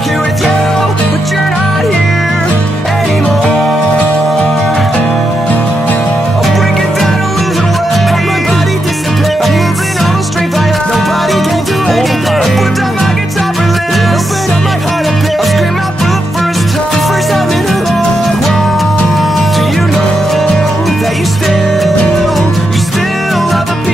walk here with you.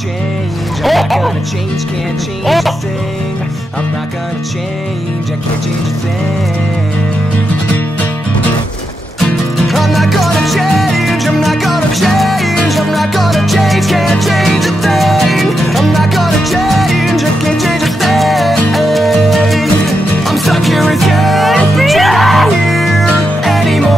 change. I'm oh, not oh. gonna change, can't change a oh. thing. I'm not gonna change, I can't change a thing.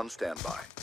on standby.